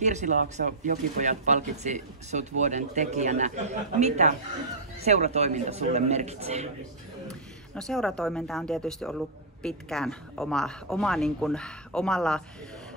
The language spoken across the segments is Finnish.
Kirsi Laakso, Jokipojat palkitsi sut vuoden tekijänä. Mitä seuratoiminta sulle merkitsee? No seuratoiminta on tietysti ollut pitkään oma, oma niin kuin, omalla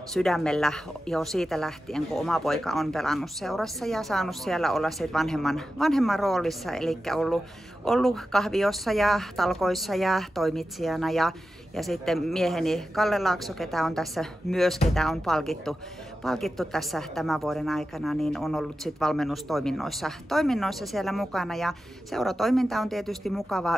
sydämellä jo siitä lähtien, kun oma poika on pelannut seurassa ja saanut siellä olla sit vanhemman, vanhemman roolissa, eli ollut, ollut kahviossa ja talkoissa ja toimitsijana ja, ja sitten mieheni Kalle Laakso, ketä on tässä myös, ketä on palkittu, palkittu tässä tämän vuoden aikana, niin on ollut sit valmennustoiminnoissa toiminnoissa siellä mukana. Ja seuratoiminta on tietysti mukavaa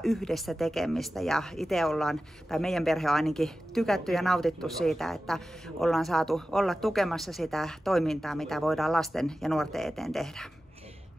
yhdessä tekemistä ja itse ollaan, tai meidän perhe on ainakin tykätty ja nautittu siitä, että ollaan saatu olla tukemassa sitä toimintaa, mitä voidaan lasten ja nuorten eteen tehdä.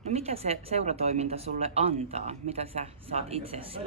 No mitä se seuratoiminta sulle antaa? Mitä sä saat itsesi?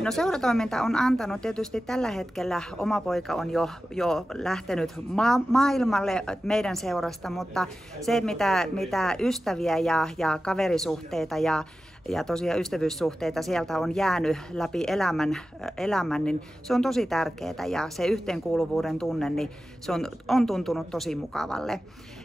No seuratoiminta on antanut tietysti tällä hetkellä, oma poika on jo, jo lähtenyt ma- maailmalle meidän seurasta, mutta se mitä, mitä ystäviä ja, ja kaverisuhteita ja ja tosiaan ystävyyssuhteita sieltä on jäänyt läpi elämän, elämän niin se on tosi tärkeää ja se yhteenkuuluvuuden tunne, niin se on, on tuntunut tosi mukavalle.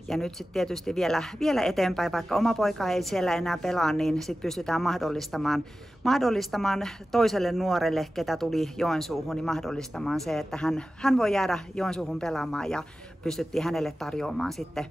Ja nyt sitten tietysti vielä, vielä eteenpäin, vaikka oma poika ei siellä enää pelaa, niin sitten pystytään mahdollistamaan, mahdollistamaan toiselle nuorelle, ketä tuli Joensuuhun, niin mahdollistamaan se, että hän, hän voi jäädä Joensuuhun pelaamaan ja pystyttiin hänelle tarjoamaan sitten,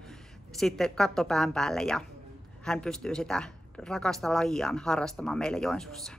sitten kattopään päälle ja hän pystyy sitä rakasta lajiaan harrastamaan meille Joensuussa.